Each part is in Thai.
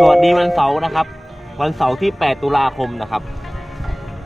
สวัสดีวันเสาร์นะครับ วันเสาร์ที่ 8 ตุลาคมนะครับ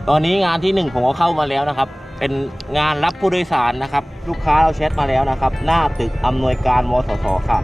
ตอนนี้งานที่หนึ่งผมก็เข้ามาแล้วนะครับ เป็นงานรับผู้โดยสารนะครับ ลูกค้าเราแชทมาแล้วนะครับ หน้าตึกอำนวยการมสสค่ะ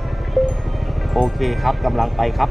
โอเคครับกำลังไปครับ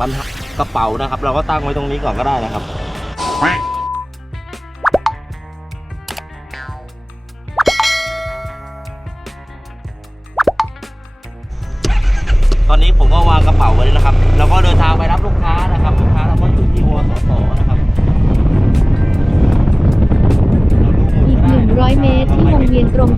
ปัญหากระเป๋านะครับ เราก็ตั้งไว้ตรงนี้ก่อนก็ได้นะครับ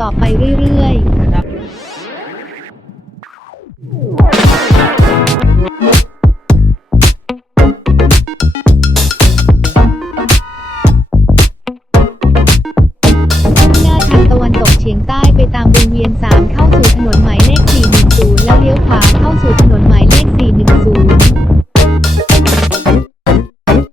ต่อไปเรื่อยๆ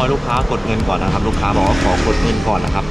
อนนี้ผมก็คอยลูกค้ากดเงินก่อนนะครับ ลูกค้าบอกว่าขอกดเงินก่อนนะครับ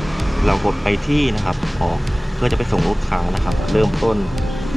เรากดไปที่นะครับขอเพื่อจะไปส่งลูกค้านะครับ เริ่มต้น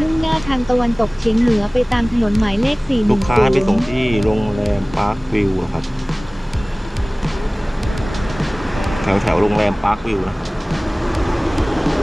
มุ่งหน้าทางตะวันตกเฉียงเหนือไปตามถนนหมายเลข410ลูกค้าไปส่งที่โรงแรมพาร์ควิวครับ แถวแถวๆโรงแรมพาร์ควิวนะครับ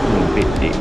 หนึ่งปิดดิ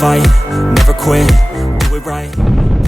fight never quit do it right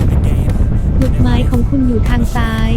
in the game จุดหมายของคุณอยู่ทางซ้าย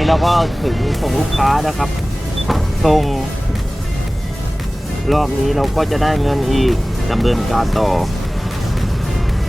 นี้เราก็ถึงส่งลูกค้านะครับ ส่ง รอบนี้เราก็จะได้เงินอีกดำเนินการต่อ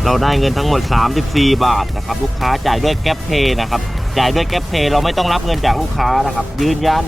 เราได้เงินทั้งหมด 34 บาทนะครับ ลูกค้าจ่ายด้วยแก๊ปเพย์นะครับ จ่ายด้วยแก๊ปเพย์เราไม่ต้องรับเงินจากลูกค้านะครับ ยืนยัน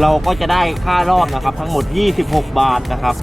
เราก็จะได้ค่ารอบนะครับ ทั้งหมด 26 บาทนะครับ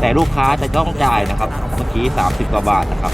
แต่ลูกค้าจะต้องจ่ายนะครับ เมื่อกี้ 30 กว่าบาทนะครับ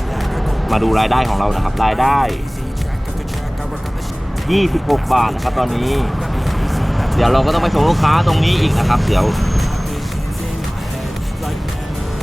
มาดูรายได้ของเรานะครับ รายได้ 26 บาทนะครับตอนนี้ เดี๋ยวเราก็ต้องไปส่งลูกค้าตรงนี้อีกนะครับ เดี๋ยว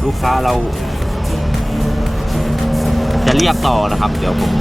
ลูกค้าเรา จะเรียกต่อนะครับ เดี๋ยวผม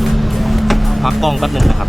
พักกล้องแป๊บหนึ่งนะครับ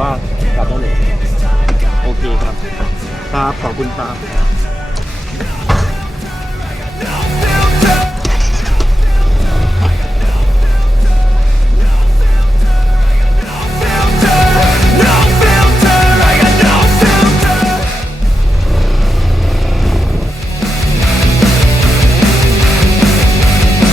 ว่ากลับได้เลยโอเคครับ ครับ ขอบคุณครับ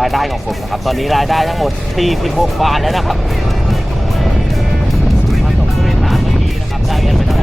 รายได้ของผมนะครับ ตอนนี้รายได้ทั้งหมด 46 บาทแล้วนะครับมาส่งผู้โดยสารเมื่อกี้นะครับ ได้เงินไปทั้ง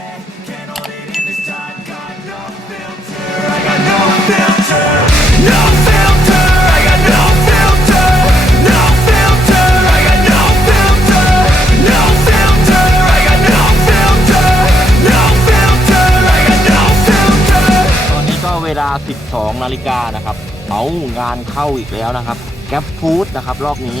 เวลา 12 นาฬิกานะครับเอางานเข้าอีกแล้วนะครับ แก๊ปฟู้ดนะครับ รอบนี้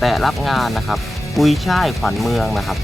แต่รับงานนะครับกุยช่ายขวัญเมืองนะครับ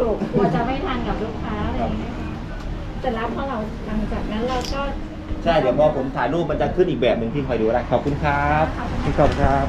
ถูกกลัวจะไม่ทันกับลูกค้าอะไรอย่างเงี้ยค่ะแต่แล้วพอเราหลังจากนั้นเราก็ใช่เดี๋ยวพอผมถ่ายรูปมันจะขึ้นอีกแบบหนึ่งที่คอยดูได้ขอบคุณครับขอบคุณครับ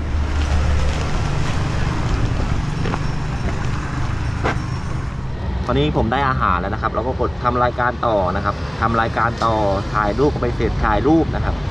ตอนนี้ผมได้อาหารแล้วนะครับ เราก็กดทำรายการต่อนะครับทำรายการต่อถ่ายรูปก็ไปเสร็จถ่ายรูปนะครับขอบคุณครับขอบคุณครับ